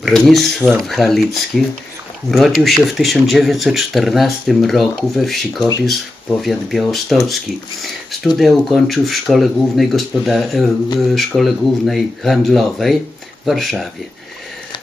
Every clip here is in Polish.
Bronisław Halicki urodził się w 1914 roku we wsi Kopiec, powiat białostocki. Studia ukończył w Szkole Głównej, Gospoda- e, Szkole Głównej Handlowej w Warszawie.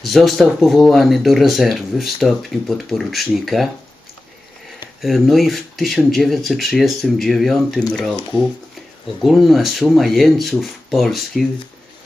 Został powołany do rezerwy w stopniu podporucznika. E, No i w 1939 roku ogólna suma jeńców polskich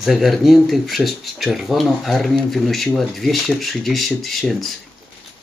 zagarniętych przez Czerwoną Armię wynosiła 230 tysięcy.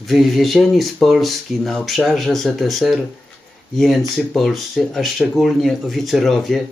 Wywiezieni z Polski na obszarze ZSR jeńcy polscy, a szczególnie oficerowie,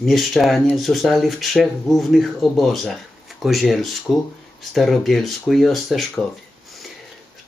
mieszczanie zostali w trzech głównych obozach w Kozielsku, Starobielsku i Ostaszkowie.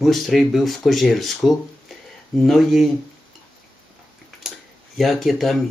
Mój strój był w Kozielsku, no i jakie tam e,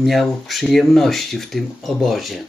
miał przyjemności w tym obozie.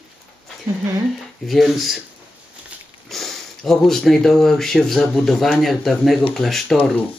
Więc obóz znajdował się w zabudowaniach dawnego klasztoru.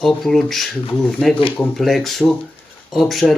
Oprócz głównego kompleksu obszar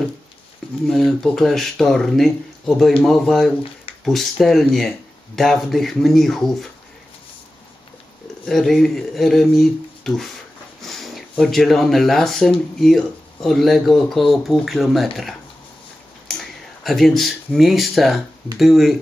poklasztorny obejmował pustelnie dawnych mnichów, ere- eremitów, oddzielone lasem i odległe około pół kilometra. A więc miejsca były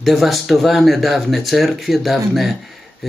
dewastowane dawne cerkwie, dawne e,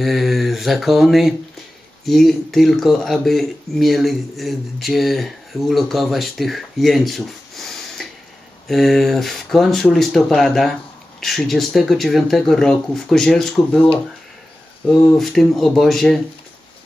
zakony i tylko aby mieli e, gdzie ulokować tych jeńców. E, w końcu listopada 1939 roku w Kozielsku było w tym obozie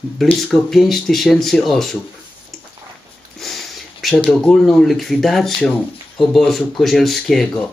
blisko 5 tysięcy osób. Przed ogólną likwidacją obozu kozielskiego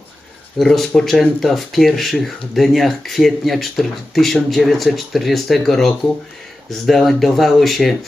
rozpoczęta w pierwszych dniach kwietnia czter- 1940 roku znajdowało się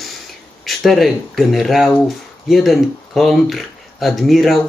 czterech generałów, jeden kontradmirał,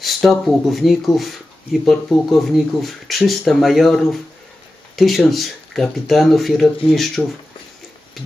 100 pułkowników i podpułkowników, 300 majorów, 1000 kapitanów i rotmistrzów,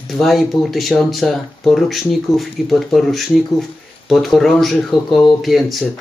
2,5 tysiąca poruczników i podporuczników, podchorążych około 500,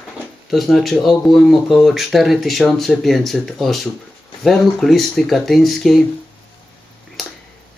to znaczy ogółem około 4500 osób. Według listy katyńskiej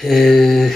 yy,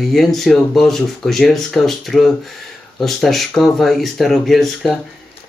jeńcy obozów Kozielska, Ostro, Ostaszkowa i Starobielska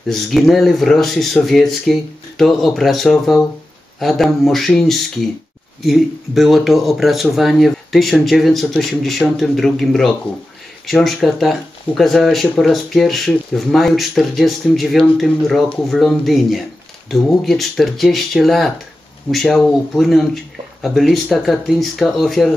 zginęli w Rosji Sowieckiej. To opracował Adam Moszyński i było to opracowanie 1982 roku. Książka ta ukazała się po raz pierwszy w maju 1949 roku w Londynie. Długie 40 lat musiało upłynąć, aby lista katyńska ofiar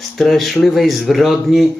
straszliwej zbrodni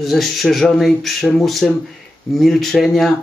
zestrzeżonej przymusem milczenia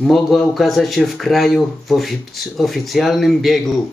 mogła ukazać się w kraju w ofic- oficjalnym biegu.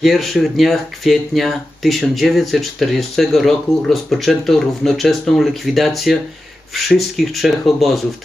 Pierwszych dniach kwietnia 1940 roku rozpoczęto równoczesną likwidację wszystkich trzech obozów,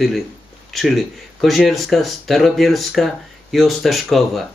czyli Kozielska, Starobielska i Ostaszkowa.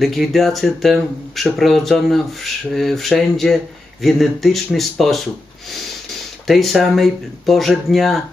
Likwidację tę przeprowadzono wsz- wszędzie w identyczny sposób. Tej samej porze dnia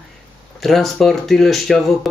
transporty ilościowo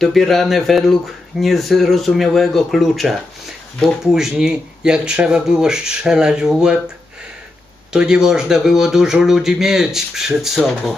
dobierane według niezrozumiałego klucza, bo później jak trzeba było strzelać w łeb, to nie można było dużo ludzi mieć przed sobą.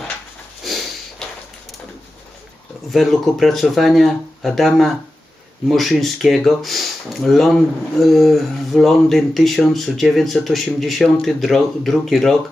Według opracowania Adama Moszyńskiego Lon, y, w Londyn 1982 rok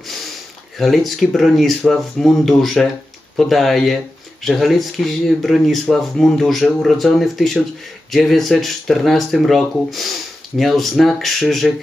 Halicki Bronisław w mundurze podaje, że Halicki Bronisław w mundurze urodzony w 1914 roku miał znak krzyżyk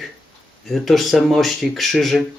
y, tożsamości, krzyżyk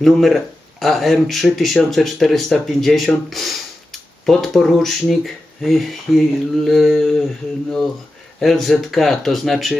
numer AM 3450 podporucznik i l- no, LZK, to znaczy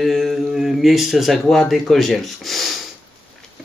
y, miejsce zagłady Kozielsk.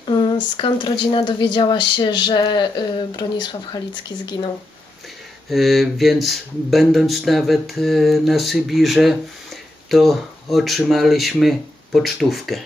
Mm, Skąd rodzina dowiedziała się, że y, Bronisław Halicki zginął? Y, Więc będąc nawet y, na Sybirze, to otrzymaliśmy pocztówkę.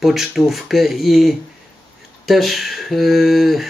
Pocztówkę i też y,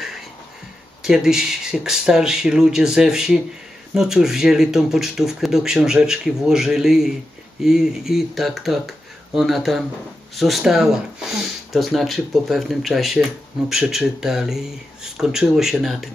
kiedyś jak starsi ludzie ze wsi, no cóż, wzięli tą pocztówkę do książeczki, włożyli i, i, i tak, tak ona tam została. To znaczy po pewnym czasie no, przeczytali i skończyło się na tym.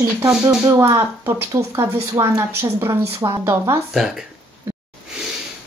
Czyli to by była pocztówka wysłana przez Bronisława do Was? Tak.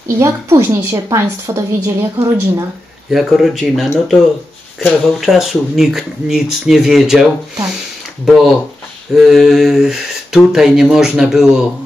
I jak później się Państwo dowiedzieli jako rodzina? Jako rodzina, no to kawał czasu nikt nic nie wiedział, Tak. bo y, tutaj nie można było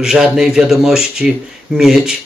y, żadnej wiadomości mieć,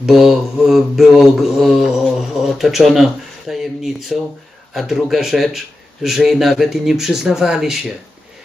bo y, było o, otoczono tajemnicą, a druga rzecz, że i nawet i nie przyznawali się,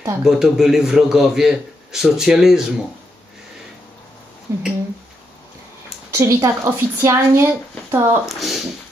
Tak. bo to byli wrogowie socjalizmu. Czyli tak oficjalnie to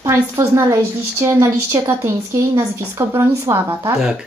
Państwo znaleźliście na liście katyńskiej nazwisko Bronisława, tak? Tak,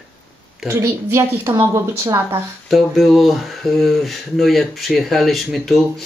tak. Czyli w jakich to mogło być latach? To było, y, no jak przyjechaliśmy tu,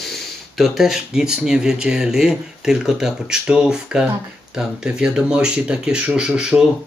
to też nic nie wiedzieli, tylko ta pocztówka, Tak. tam te wiadomości takie szu, szu, szu.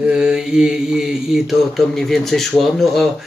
Y, I, i, i to, to mniej więcej szło. No, o,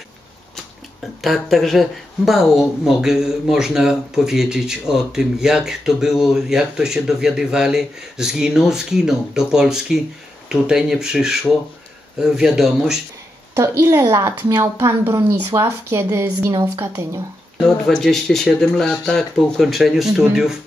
tak, także mało mogę, można powiedzieć o tym, jak to było, jak to się dowiadywali. Zginął, zginął. Do Polski tutaj nie przyszło y, wiadomość. To ile lat miał Pan Bronisław, kiedy zginął w Katyniu? No 27 lat, tak, po ukończeniu studiów.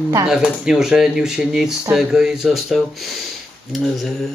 m, Tak. Nawet nie ożenił się, nic z Tak. tego i został,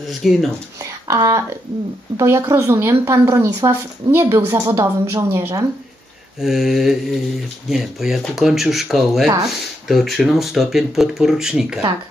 zginął. A, bo jak rozumiem, Pan Bronisław nie był zawodowym żołnierzem. Yy, nie, bo jak ukończył szkołę, Tak. to otrzymał stopień podporucznika. Tak.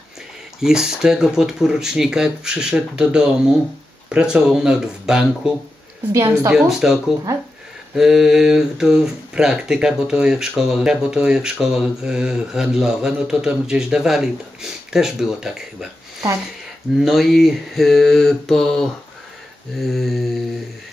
I z tego podporucznika, jak przyszedł do domu, pracował nawet w banku W Białymstoku? w Białymstoku. Tak. Yy, to praktyka, bo to jak szkoła, bo to jak szkoła handlowa, no to tam gdzieś dawali. To też było tak chyba. Tak. No i yy, po, yy,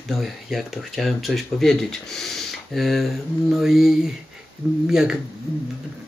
no jak to chciałem coś powiedzieć. Yy, no i jak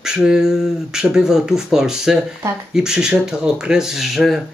przy, przebywał tu w Polsce Tak. i przyszedł okres, że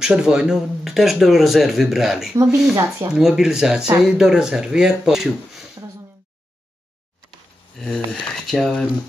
przed wojną też do rezerwy brali. Mobilizacja. Mobilizacja Tak. i do rezerwy, jak posił. Rozumiem. E, Chciałem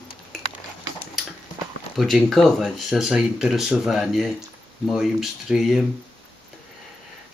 podziękować za zainteresowanie moim stryjem,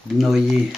no i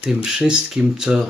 tym wszystkim, co e,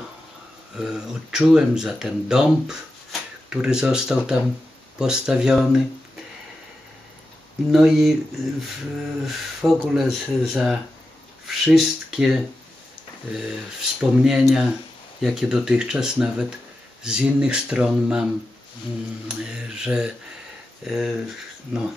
odczułem za ten dąb, który został tam postawiony. No i w, w ogóle za wszystkie e, wspomnienia, jakie dotychczas nawet z innych stron mam, mm, że e, no,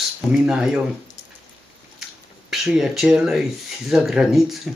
wspominają przyjaciele i z zagranicy.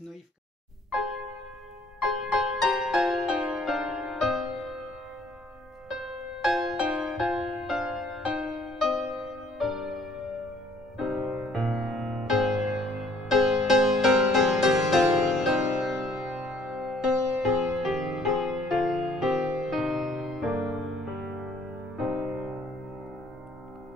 No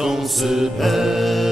qu'on se bat.